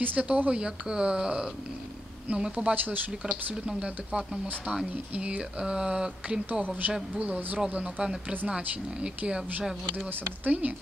Після того, як е, ну, ми побачили, що лікар абсолютно в неадекватному стані, і е, крім того, вже було зроблено певне призначення, яке вже вводилося дитині.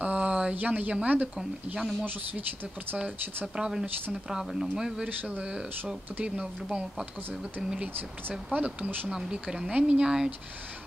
Е, Я не є медиком, я не можу свідчити про це, чи це правильно, чи це неправильно. Ми вирішили, що потрібно в будь-якому випадку заявити міліцію про цей випадок, тому що нам лікаря не міняють,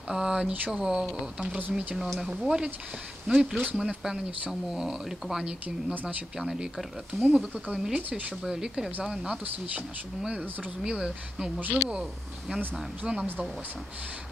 е, нічого там врозумітельного не говорять. Ну і плюс ми не впевнені в цьому лікуванні, яке назначив п'яний лікар. Тому ми викликали міліцію, щоб лікаря взяли на досвідчення, щоб ми зрозуміли, ну можливо, я не знаю, можливо, нам здалося.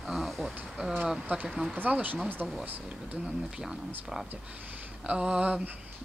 Е, От так як нам казали, що нам здалося, і людина не п'яна насправді. Е,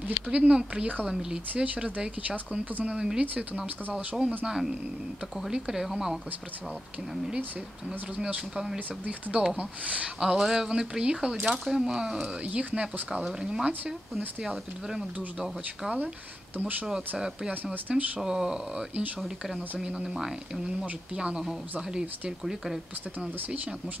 Відповідно, приїхала міліція через деякий час. Коли ми позвонили в міліцію, то нам сказали, що «О, ми знаємо такого лікаря, його мама колись працювала покійна в міліції. То ми зрозуміли, що напевно міліція буде їхати довго. Але вони приїхали, дякуємо. Їх не пускали в реанімацію. Вони стояли під дверима, дуже довго чекали, тому що це пояснювалося тим, що іншого лікаря на заміну немає, і вони не можуть п'яного взагалі в стільку лікаря відпустити на досвідчення, тому що в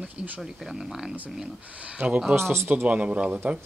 них іншого лікаря немає на заміну. А ви просто А. 102 набрали, так?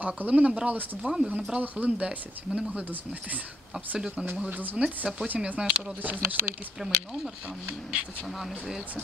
А коли ми набирали 102, ми його набрали хвилин 10. Ми не могли дозвонитися. Абсолютно не могли дозвонитися. Потім я знаю, що родичі знайшли якийсь прямий номер, там стаціонарний, здається.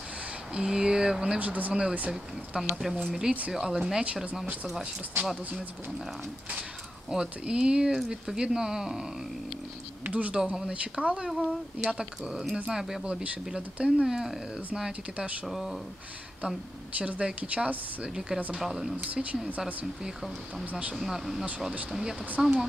І вони вже дозвонилися там напряму в міліцію, але не через номер 102. Через 102 дозвонитися було нереально. От і відповідно дуже довго вони чекали його. Я так е, не знаю, бо я була більше біля дитини. Е, Знаю тільки те, що там через деякий час лікаря забрали на засвідчення. Зараз він поїхав там з наш, на, наш родич там є так само.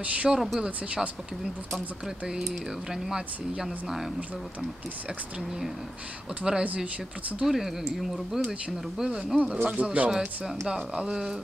Е, Що робили цей час, поки він був там закритий в реанімації, я не знаю. Можливо, там якісь екстрені отверезуючі процедури йому робили чи не робили. Ну але факт залишається, да, але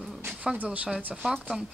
факт залишається фактом.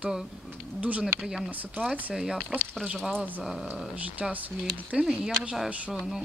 Тобто дуже неприємна ситуація. Я просто переживала за життя своєї дитини, і я вважаю, що ну.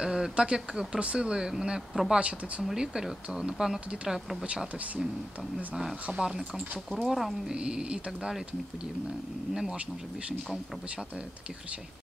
е, Так як просили мене пробачити цьому лікарю, то напевно тоді треба пробачати всім там не знаю хабарникам, прокурорам і, і так далі, і тому подібне. Не можна вже більше нікому пробачати таких речей.